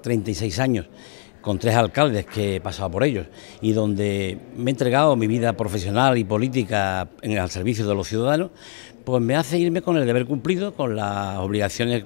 36 años con tres alcaldes que he pasado por ellos y donde me he entregado mi vida profesional y política el servicio de los ciudadanos, pues me hace irme con el deber cumplido, con las obligaciones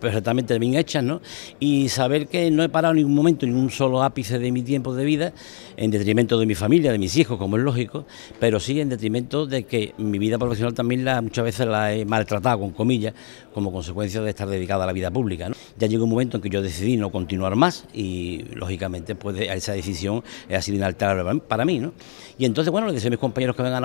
perfectamente bien hechas, ¿no? Y saber que no he parado en ningún momento, ni un solo ápice de mi tiempo de vida, en detrimento de mi familia, de mis hijos, como es lógico, pero sí en detrimento de que mi vida profesional también la, muchas veces la he maltratado, con comillas, como consecuencia de estar dedicada a la vida pública. Ya llegó un momento en que yo decidí no continuar más y, lógicamente, pues esa decisión ha sido inalterable para mí, ¿no? Y entonces, bueno, le deseo a mis compañeros que vengan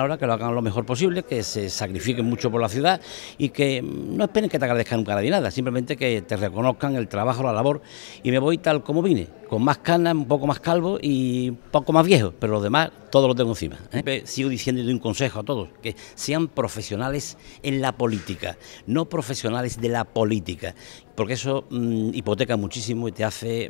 ahora que lo hagan lo mejor posible, que se sacrifiquen mucho por la ciudad y que no esperen que te agradezcan nunca de nada, simplemente que te reconozcan el trabajo, la labor y me voy tal como vine, con más canas, un poco más calvo y un poco más viejo, pero lo demás todo lo tengo encima. ¿eh? Sigo diciendo y doy un consejo a todos, que sean profesionales en la política, no profesionales de la política, porque eso mm, hipoteca muchísimo y te hace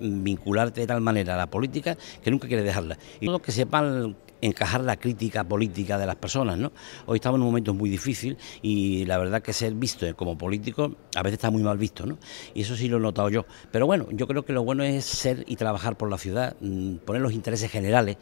vincularte de tal manera a la política que nunca quieres dejarla. Y todos que sepan encajar la crítica política de las personas. ¿no? Hoy estamos en un momento muy difícil y la verdad que ser visto como político a veces está muy mal visto, ¿no? y eso sí lo he notado yo. Pero bueno, yo creo que lo bueno es ser y trabajar por la ciudad, mm, poner los intereses generales